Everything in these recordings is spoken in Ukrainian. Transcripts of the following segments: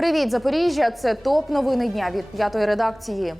Привіт, Запоріжжя! Це топ новини дня від п'ятої редакції.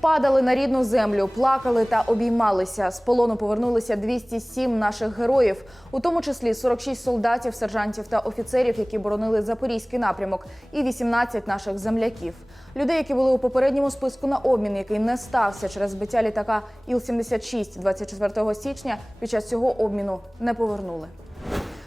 Падали на рідну землю, плакали та обіймалися. З полону повернулися 207 наших героїв, у тому числі 46 солдатів, сержантів та офіцерів, які боронили запорізький напрямок, і 18 наших земляків. Людей, які були у попередньому списку на обмін, який не стався через збиття літака Іл-76 24 січня, під час цього обміну не повернули.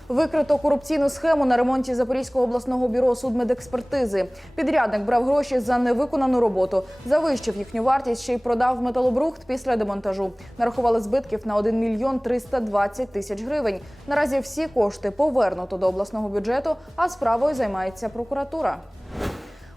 Викрито корупційну схему на ремонті Запорізького обласного бюро судмедекспертизи. Підрядник брав гроші за невиконану роботу, завищив їхню вартість, ще й продав металобрухт після демонтажу. Нарахували збитків на 1 мільйон 320 тисяч гривень. Наразі всі кошти повернуто до обласного бюджету, а справою займається прокуратура.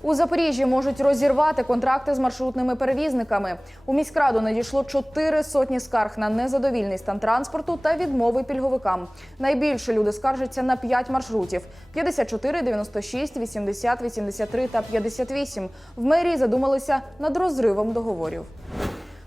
У Запоріжжі можуть розірвати контракти з маршрутними перевізниками. У міськраду надійшло чотири сотні скарг на незадовільний стан транспорту та відмови пільговикам. Найбільше люди скаржаться на 5 маршрутів: 54, 96, 80, 83 та 58. В мерії задумалися над розривом договорів.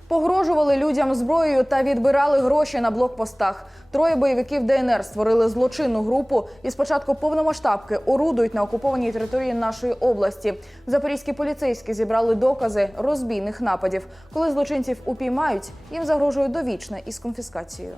Погрожували людям зброєю та відбирали гроші на блокпостах. Троє бойовиків ДНР створили злочинну групу і спочатку повномасштабки орудують на окупованій території нашої області. Запорізькі поліцейські зібрали докази розбійних нападів. Коли злочинців упіймають, їм загрожує довічне із конфіскацією.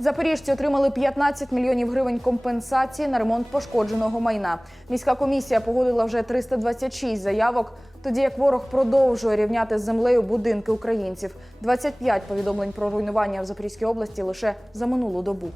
Запоріжці отримали 15 мільйонів гривень компенсації на ремонт пошкодженого майна. Міська комісія погодила вже 326 заявок. Тоді як ворог продовжує рівняти з землею будинки українців. 25 повідомлень про руйнування в Запорізькій області лише за минулу добу.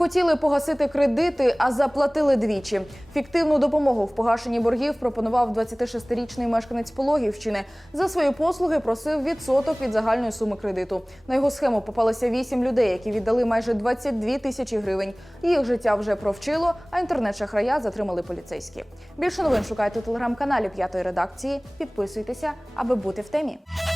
Хотіли погасити кредити, а заплатили двічі. Фіктивну допомогу в погашенні боргів пропонував 26-річний мешканець Пологівщини. За свої послуги просив відсоток від загальної суми кредиту. На його схему попалися вісім людей, які віддали майже 22 тисячі гривень. Їх життя вже провчило, а інтернет-шахрая затримали поліцейські. Більше новин шукайте у телеграм-каналі п'ятої редакції. Підписуйтеся, аби бути в темі.